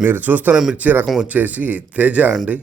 మీరు చూస్తున్న మిర్చి రకం వచ్చేసి తేజ అండి.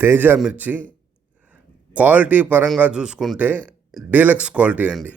తేజ మిర్చి క్వాలిటీ పరంగా చూసుకుంటే డీలక్స్ క్వాలిటీ అండి.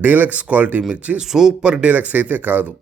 డీలక్స్ క్వాలిటీ మిర్చి సూపర్ డీలక్స్ అయితే కాదు.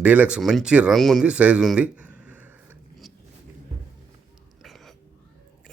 డీలక్స్ మంచి రంగు ఉంది సైజు ఉంది.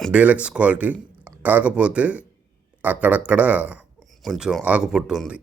డీలక్స్ క్వాలిటీ కాకపోతే అక్కడక్కడ కొంచెం ఆకుపొట్టు ఉంది.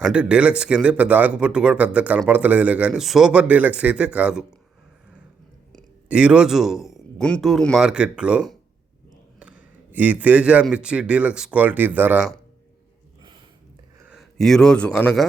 అంటే డీలక్స్ కిందే పెద్ద ఆకుపట్టు కూడా పెద్ద కనపడతలేదులే కానీ సూపర్ డీలక్స్ అయితే కాదు. ఈరోజు గుంటూరు మార్కెట్లో ఈ తేజ మిర్చి డీలక్స్ క్వాలిటీ ధర ఈరోజు అనగా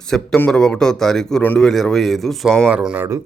సెప్టెంబర్ ఒకటో తారీఖు రెండు వేల ఇరవై ఐదు సోమవారం నాడు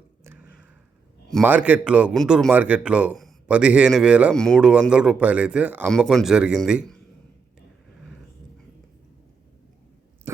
మార్కెట్లో గుంటూరు మార్కెట్లో పదిహేను వేల మూడు వందల రూపాయలైతే అమ్మకం జరిగింది.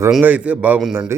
రంగు అయితే బాగుందండి.